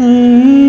മീര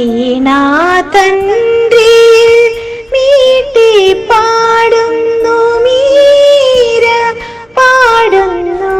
വീണാ തന്ത്രി മീട്ടി പാടുന്നു മീര പാടുന്നു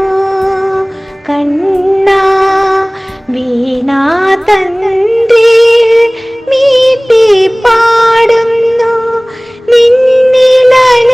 കണ്ണ. വീണാ തന്ത്രി മീട്ടി പാടുന്നു നിന്നിലണിഞ്ഞൊരു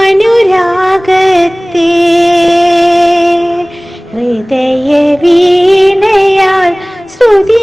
അനുരാഗത്തെ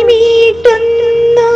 മീട്ടുന്നു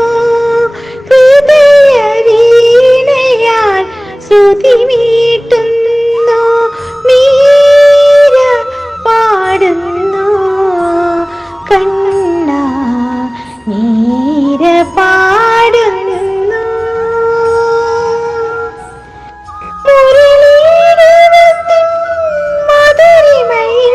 പാടുന്നു കണ്ണ നീര പാടുന്നു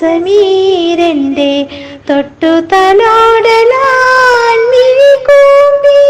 മന്ദസമീരന്റെ തൊട്ടു മിഴികൂമ്പി.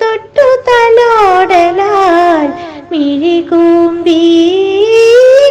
തൊട്ടു തലോടലാൽ മിഴികൂമ്പി.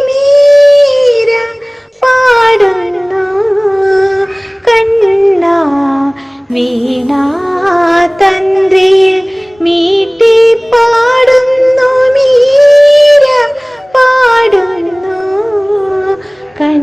മീര പാടുന്നു കണ്ണ വീണാ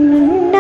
കണ്ണ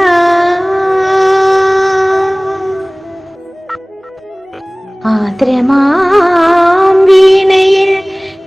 ആദ്രമാം വീണയിൽ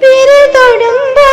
വിരതൊടുമ്പോ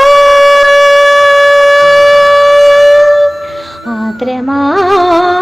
ആദ്രമാം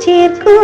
ചേർക്കൂ.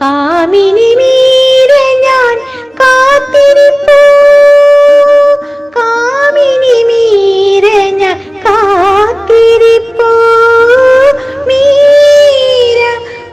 കാമിനി മീരെ ഞാൻ കാത്തിരിപ്പൂ. കാമിനി മീരെ ഞാൻ കാത്തിരിപ്പൂ. മീര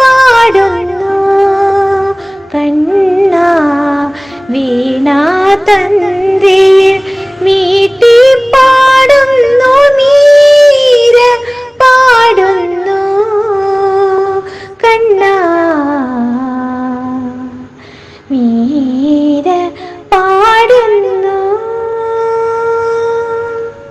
പാടുന്നു. കണ്ണ വീണ തന്ത്രിയിൽ വീട്ടിപ്പാ